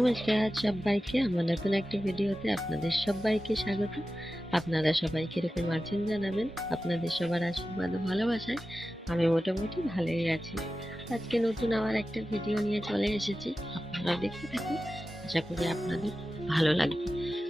নমস্কার সবাইকে আমার নতুন একটা ভিডিওতে আপনাদের সবাইকে স্বাগত। আপনারা সবাই কীরকম আছেন জানাবেন? আপনাদের সবার আশীর্বাদ ভালোবাসায় আমি মোটামুটি ভালোই আছি। আজকে নতুন আবার একটা ভিডিও নিয়ে চলে এসেছি। আপনারা দেখতে থাকুন, আশা করি আপনাদের ভালো লাগবে।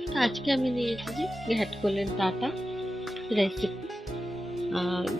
তো আজকে আমি নিয়ে এসেছি ঘ্যাটকোলের ডাটা রেসিপি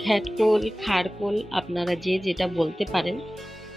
ঘ্যাটকোল খাড়কোল আপনারা যে যেটা বলতে পারেন।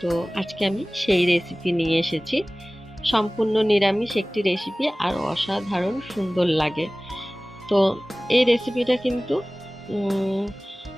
তো আজকে আমি সেই রেসিপি নিয়ে এসেছি। সম্পূর্ণ নিরামিষ একটি রেসিপি আর অসাধারণ সুন্দর লাগে। তো এই রেসিপিটা কিন্তু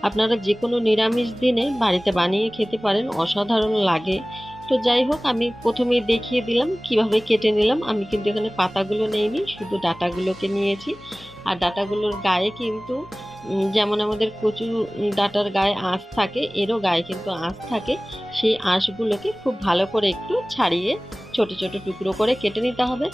আপনারা যে কোনো নিরামিষ দিনে বাড়িতে বানিয়ে খেতে পারেন, অসাধারণ লাগে। তো যাই হোক, আমি প্রথমেই দেখিয়ে দিলাম, কীভাবে কেটে নিলাম। আমি কিন্তু এখানে পাতাগুলো নেইনি, শুধু ডাটাগুলোকে নিয়েছি। আর ডাটাগুলোর গায়ে কিন্তু যেমন আমাদের কচু ডাটার গায়ে আঁশ থাকে, এরও গায়ে কিন্তু আঁশ থাকে। সেই আঁশগুলোকে খুব ভালো করে একটু ছাড়িয়ে ছোট ছোট টুকরো করে কেটে নিতে হবে।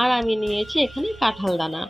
আর আমি নিয়েছি এখানে কাঁঠাল দানা।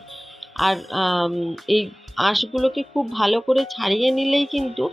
আর এই আঁশগুলোকে খুব ভালো করে ছাড়িয়ে নিলেই কিন্তু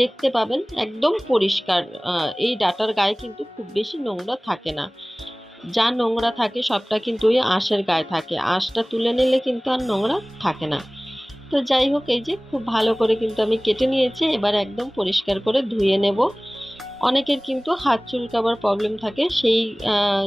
দেখতে পাবেন একদম পরিষ্কার এই ডাটার গায়ে কিন্তু খুব বেশি নোংরা থাকে না। যা নোংরা থাকে সবটা কিন্তু ওই আঁশের গায়ে থাকে। আঁশটা তুলে নিলে কিন্তু আর নোংরা থাকে না। তো যাই হোক, এই যে খুব ভালো করে কিন্তু আমি কেটে নিয়েছি, এবার একদম পরিষ্কার করে ধুয়ে নেব। অনেকের কিন্তু হাত চুলকাবার প্রবলেম থাকে, সেই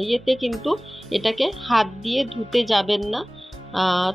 ইয়েতে কিন্তু এটাকে হাত দিয়ে ধুতে যাবেন না।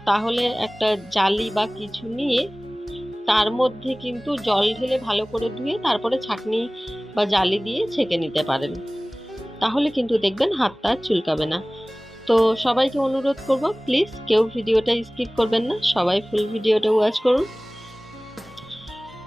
তাহলে একটা জালি বা কিছু নিয়ে তার মধ্যে কিন্তু জল ঢেলে ভালো করে ধুয়ে তারপরে ছাঁকনি বা জালি দিয়ে ছেঁকে নিতে পারেন। তাহলে কিন্তু দেখবেন হাতটা আর চুলকাবে না। তো সবাইকে অনুরোধ করব প্লিজ কেউ ভিডিওটা স্কিপ করবেন না, সবাই ফুল ভিডিওটা ওয়াচ করুন।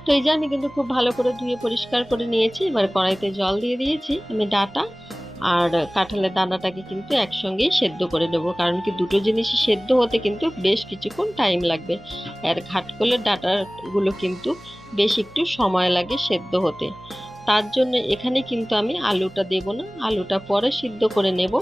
তো এই যে আমি কিন্তু খুব ভালো করে ধুয়ে পরিষ্কার করে নিয়েছি, এবার কড়াইতে জল দিয়ে দিয়েছি আমি ডাটা, আর কাঁঠালের দানাটাকে কিন্তু একসঙ্গেই সেদ্ধ করে দেবো কারণ কি দুটো জিনিসই সেদ্ধ হতে কিন্তু বেশ কিছুক্ষণ টাইম লাগবে। আর ঘাটকলের ডাটাগুলো কিন্তু বেশ একটু সময় লাগে সেদ্ধ হতে। তার জন্য এখানে কিন্তু আমি আলুটা দেব না। আলুটা পরে সিদ্ধ করে নেব।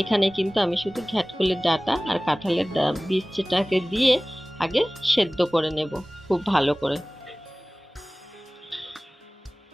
এখানে কিন্তু আমি শুধু ঘ্যাটকলের ডাটা আর কাঁঠালের বীজটাকে দিয়ে আগে সেদ্ধ করে নেব, খুব ভালো করে।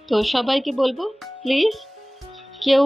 তো সবাইকে বলব প্লিজ কেউ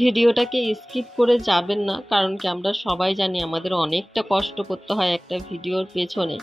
ভিডিওটাকে স্কিপ করে যাবেন না, কারণ কি আমরা সবাই জানি আমাদের অনেকটা কষ্ট করতে হয় একটা ভিডিওর পেছনে।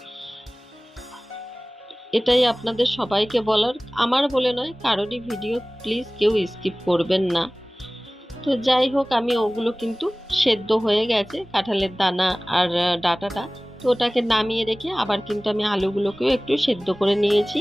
এটাই আপনাদের সবাইকে বলার। আমার বলে নয়, কারোরই ভিডিও প্লিজ কেউ স্কিপ করবেন না। তো যাই হোক, আমি ওগুলো কিন্তু সেদ্ধ হয়ে গেছে, কাঁঠালের দানা আর ডাটাটা। তো ওটাকে নামিয়ে রেখে আবার কিন্তু আমি আলুগুলোকেও একটু সেদ্ধ করে নিয়েছি।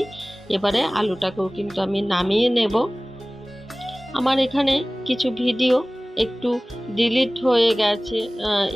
এবারে আলুটাকেও কিন্তু আমি নামিয়ে নেব। আমার এখানে কিছু ভিডিও একটু ডিলিট হয়ে গেছে।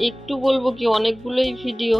একটু বলব কি, অনেকগুলোই ভিডিও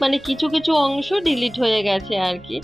মানে কিছু কিছু অংশ ডিলিট হয়ে গেছে আর কি।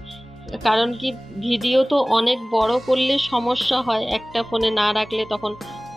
কারণ কি ভিডিও তো অনেক বড় করলে সমস্যা হয়। একটা ফোনে না রাখলে তখন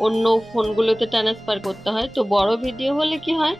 অন্য ফোনগুলোতে ট্রান্সফার করতে হয়। তো বড় ভিডিও হলে কি হয়?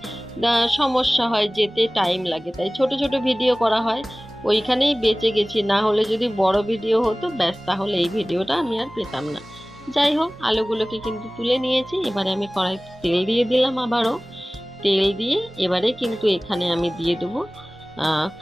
সমস্যা হয়, যেতে টাইম লাগে। তাই ছোট ছোট ভিডিও করা হয়। ওইখানেই বেঁচে গেছি। না হলে যদি বড় ভিডিও হতো, ব্যাস তাহলে এই ভিডিওটা আমি আর পেতাম না। যাই হোক, আলুগুলোকে কিন্তু তুলে নিয়েছি। এবারে আমি কড়াই তেল দিয়ে দিলাম আবারও। তেল দিয়ে এবারে কিন্তু এখানে আমি দিয়ে দেবো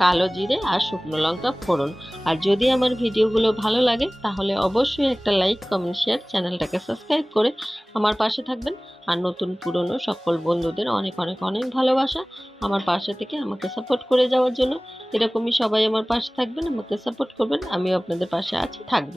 কালো জিরে আর শুকনো লঙ্কা ফোড়ন। আর যদি আমার ভিডিওগুলো ভালো লাগে, তাহলে অবশ্যই একটা লাইক, কমেন্ট, শেয়ার চ্যানেলটাকে সাবস্ক্রাইব করে আমার পাশে থাকবেন। আর নতুন পুরনো সকল বন্ধুদের অনেক অনেক অনেক ভালোবাসা আমার পাশে থেকে আমাকে সাপোর্ট করে যাওয়ার জন্য। এরকমই সবাই আমার পাশে থাকবেন, আমাকে সাপোর্ট করবেন, আমিও আপনাদের পাশে আছি, থাকব।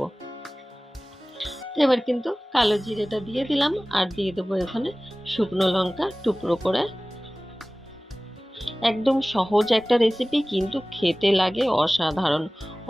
এবার কিন্তু কালো জিরেটা দিয়ে দিলাম, আর দিয়ে দেবো এখানে শুকনো লঙ্কা টুকরো করে একদম সহজ একটা রেসিপি কিন্তু খেতে লাগে অসাধারণ।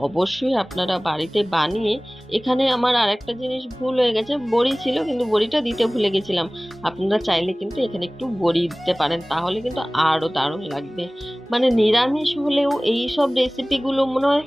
অবশ্যই আপনারা বাড়িতে বানিয়ে এখানে আমার আরেকটা জিনিস ভুল হয়ে গেছে, বড়ি ছিল কিন্তু বড়িটা দিতে ভুলে গেছিলাম। আপনারা চাইলে কিন্তু এখানে একটু বড়ি দিতে পারেন, তাহলে কিন্তু আরও দারুণ লাগবে। মানে নিরামিষ হলেও এই সব রেসিপিগুলো মনে হয়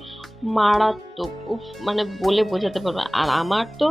মারাত্মক, উফ মানে বলে বোঝাতে পারব আর আমার তো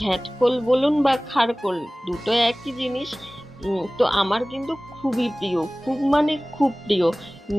ঘ্যাটকোল বলুন বা খারকোল দুটো একই জিনিস। তো আমার কিন্তু খুবই প্রিয়, খুব মানে খুব প্রিয়।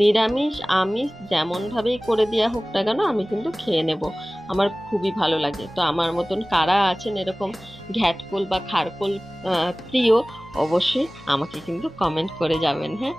নিরামিষ, আমিষ যেমনভাবেই করে দেওয়া হোক না কেন আমি কিন্তু খেয়ে নেব। আমার খুবই ভালো লাগে। তো আমার মতন কারা আছেন এরকম ঘ্যাটকোল বা খারকোল প্রিয়, অবশ্যই আমাকে কিন্তু কমেন্ট করে যাবেন হ্যাঁ?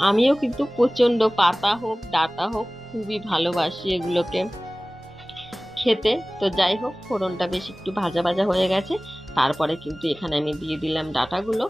আমিও কিন্তু প্রচণ্ড পাতা হোক, ডাটা হোক, খুবই ভালোবাসি এগুলোকে খেতে। তো যাই হোক, ফোড়নটা বেশ একটু ভাজা ভাজা হয়ে গেছে। তারপরে কিন্তু এখানে আমি দিয়ে দিলাম ডাটাগুলো।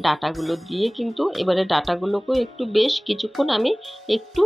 ডাটাগুলো দিয়ে কিন্তু এবারে ডাটাগুলোকেও একটু বেশ কিছুক্ষণ আমি একটু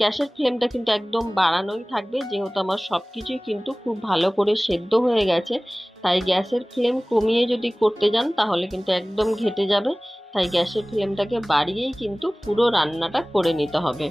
গ্যাসের ফ্লেমটা কিন্তু একদম বাড়ানোই থাকবে। যেহেতু আমার সব কিছুই কিন্তু খুব ভালো করে সেদ্ধ হয়ে গেছে তাই গ্যাসের ফ্লেম কমিয়ে যদি করতে যান তাহলে কিন্তু একদম ঘেটে যাবে। তাই গ্যাসের ফ্লেমটাকে বাড়িয়েই কিন্তু পুরো রান্নাটা করে নিতে হবে।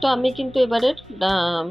তো আমি কিন্তু এবারে আহ,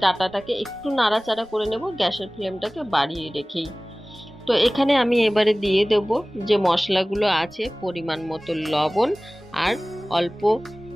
ডাটাটাকে একটু নাড়াচাড়া করে নেব গ্যাসের ফ্লেমটাকে বাড়িয়ে রেখেই। তো এখানে আমি এবারে দিয়ে দেব যে মশলাগুলো আছে, পরিমাণ মতো লবণ আর অল্প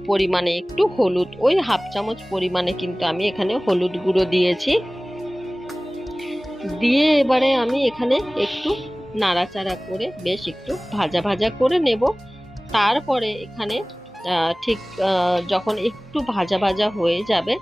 পরিমাণে একটু হলুদ। ওই হাফ চামচ পরিমাণে কিন্তু আমি এখানে হলুদ গুঁড়ো দিয়েছি। দিয়ে এবারে আমি এখানে একটু নাড়াচাড়া করে বেশ একটু ভাজা ভাজা করে নেব। তারপরে এখানে ঠিক যখন একটু ভাজা ভাজা হয়ে যাবে,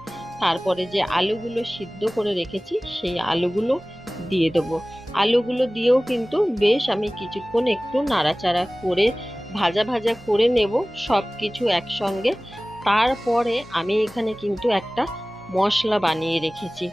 তারপরে যে আলুগুলো সিদ্ধ করে রেখেছি, সেই আলুগুলো দিয়ে দেবো। আলুগুলো দিয়েও কিন্তু বেশ আমি কিছুক্ষণ একটু নাড়াচাড়া করে, ভাজা ভাজা করে নেব সব কিছু একসঙ্গে। তারপরে আমি এখানে কিন্তু একটা মশলা বানিয়ে রেখেছি।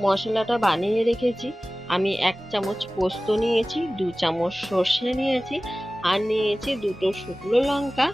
মশলাটা বানিয়ে রেখেছি। আমি এক চামচ পোস্ত নিয়েছি, দু চামচ সর্ষে নিয়েছি, আর নিয়েছি দুটো শুকনো লঙ্কা,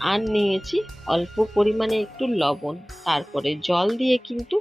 আর নিয়েছি অল্প পরিমাণে একটু লবণ। তারপরে জল দিয়ে কিন্তু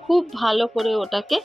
খুব ভালো করে ওটাকে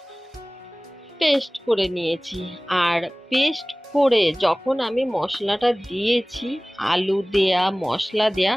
পেস্ট করে নিয়েছি। আর পেস্ট করে যখন আমি মশলাটা দিয়েছি, আলু দেয়া, মশলা দেয়া,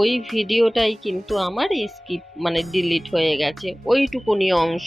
ওই ভিডিওটাই কিন্তু আমার স্কিপ মানে ডিলিট হয়ে গেছে। ওইটুকুনি অংশ।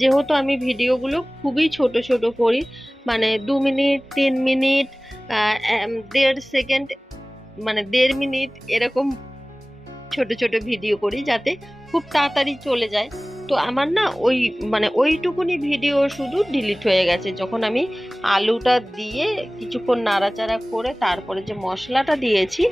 যেহেতু আমি ভিডিওগুলো খুবই ছোট ছোট করি মানে দু মিনিট, তিন মিনিট দেড় সেকেন্ড মানে দেড় মিনিট এরকম ছোট ছোট ভিডিও করি যাতে খুব তাড়াতাড়ি চলে যায়। তো আমার না ওই মানে ওইটুকুনি ভিডিও শুধু ডিলিট হয়ে গেছে। যখন আমি আলুটা দিয়ে কিছুক্ষণ নাড়াচাড়া করে তারপরে যে মশলাটা দিয়েছি,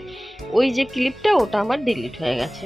ওই যে ক্লিপটা ওটা আমার ডিলিট হয়ে গেছে।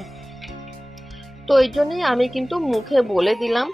তো ওই জন্যই আমি কিন্তু মুখে বলে দিলাম,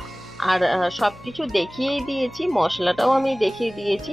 আর সব কিছু দেখিয়েই দিয়েছি, মশলাটাও আমি দেখিয়ে দিয়েছি।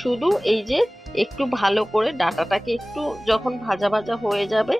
শুধু এই যে একটু ভালো করে ডাটাটাকে একটু যখন ভাজা ভাজা হয়ে যাবে,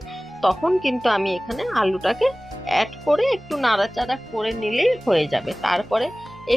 তখন কিন্তু আমি এখানে আলুটাকে অ্যাড করে একটু নাড়াচাড়া করে নিলেই হয়ে যাবে। তারপরে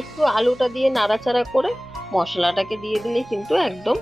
একটু আলুটা দিয়ে নাড়াচাড়া করে মশলাটাকে দিয়ে দিলে কিন্তু একদম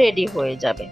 রেডি হয়ে যাবে।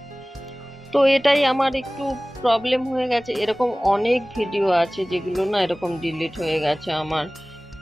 তো এটাই আমার একটু প্রবলেম হয়ে গেছে। এরকম অনেক ভিডিও আছে যেগুলো না এরকম ডিলিট হয়ে গেছে আমার।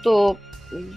তো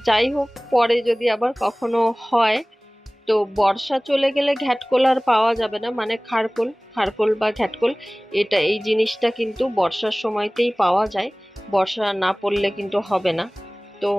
যাই হোক, পরে যদি আবার কখনো হয়, তো বর্ষা চলে গেলে ঘ্যাটকোল আর পাওয়া যাবে না। মানে খারকোল খারকোল বা ঘ্যাটকোল, এটা এই জিনিসটা কিন্তু বর্ষার সময়তেই পাওয়া যায়। বর্ষা না পড়লে কিন্তু হবে না। তো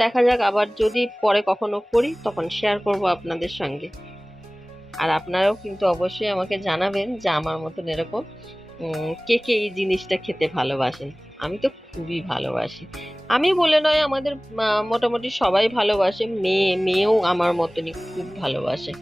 দেখা যাক আবার যদি পরে কখনো করি, তখন শেয়ার করব আপনাদের সঙ্গে। আর আপনারাও কিন্তু অবশ্যই আমাকে জানাবেন যে আমার মতন এরকম কে কে এই জিনিসটা খেতে ভালোবাসেন। আমি তো খুবই ভালোবাসি। আমি বলে নয়, আমাদের মোটামুটি সবাই ভালোবাসে, মেয়ে, মেয়েও আমার মতনই খুব ভালোবাসে।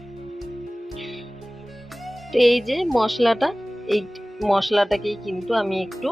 তো এই যে মশলাটা, এই মশলাটাকেই কিন্তু আমি একটু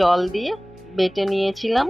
জল দিয়ে বেটে নিয়েছিলাম।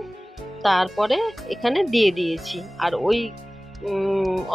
তারপরে এখানে দিয়ে দিয়েছি। আর ওই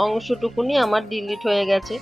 অংশটুকুনি আমার ডিলিট হয়ে গেছে।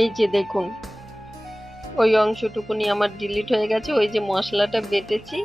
এই যে দেখুন, ওই অংশটুকুনি আমার ডিলিট হয়ে গেছে। ওই যে মশলাটা বেটেছি।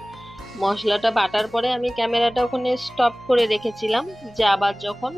মশলাটা বাটার পরে আমি ক্যামেরাটা ওখানে স্টপ করে রেখেছিলাম। যে আবার যখন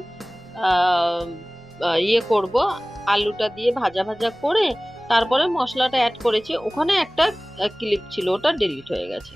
ইয়ে করব, আলুটা দিয়ে ভাজা ভাজা করে তারপরে মশলাটা অ্যাড করেছি। ওখানে একটা ক্লিপ ছিল, ওটা ডিলিট হয়ে গেছে।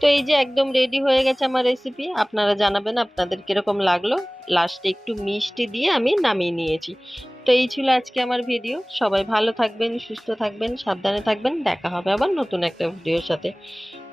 তো এই যে একদম রেডি হয়ে গেছে আমার রেসিপি আপনারা জানাবেন আপনাদের কীরকম লাগল। লাস্টে একটু মিষ্টি দিয়ে আমি নামিয়ে নিয়েছি। তো এই ছিল আজকে আমার ভিডিও সবাই ভালো থাকবেন, সুস্থ থাকবেন, সাবধানে থাকবেন। দেখা হবে আবার নতুন একটা ভিডিওর সাথে।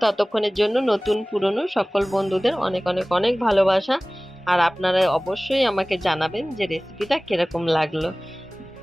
ততক্ষণের জন্য নতুন, পুরনো সকল বন্ধুদের অনেক অনেক অনেক ভালোবাসা। আর আপনারা অবশ্যই আমাকে জানাবেন যে রেসিপিটা কীরকম লাগল।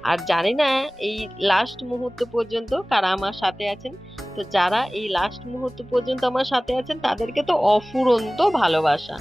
আর জানি না এই লাস্ট মুহূর্ত পর্যন্ত কারা আমার সাথে আছেন। তো যারা এই লাস্ট মুহূর্ত পর্যন্ত আমার সাথে আছেন, তাদেরকে তো অফুরন্ত ভালোবাসা।